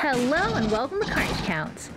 Hello and welcome to Carnage Counts.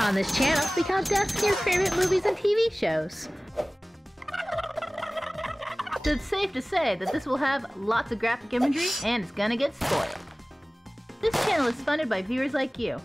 On this channel, we in your favorite movies and TV shows. So it's safe to say that this will have lots of graphic imagery and it's gonna get spoiled. This channel is funded by viewers like you.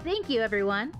Thank you, everyone.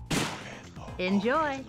Enjoy.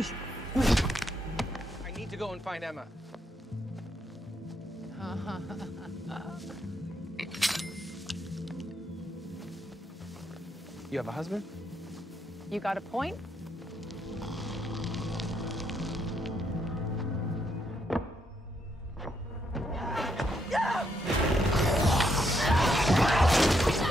I need to go and find Emma. you have a husband? You got a point?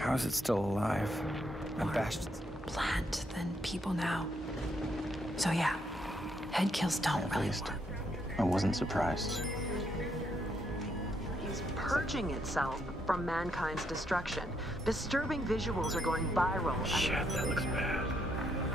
How is it still alive? I'm bashed. plant than people now. So yeah, head kills don't At really least work. I wasn't surprised. is purging itself from mankind's destruction. Disturbing visuals are going viral. Shit, that looks bad.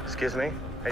Excuse me?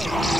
Oh, my God.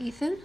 Ethan?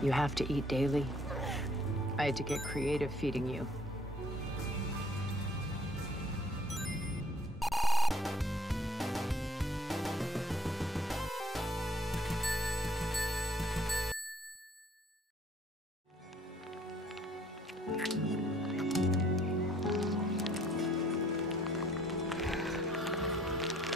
You have to eat daily. I had to get creative feeding you.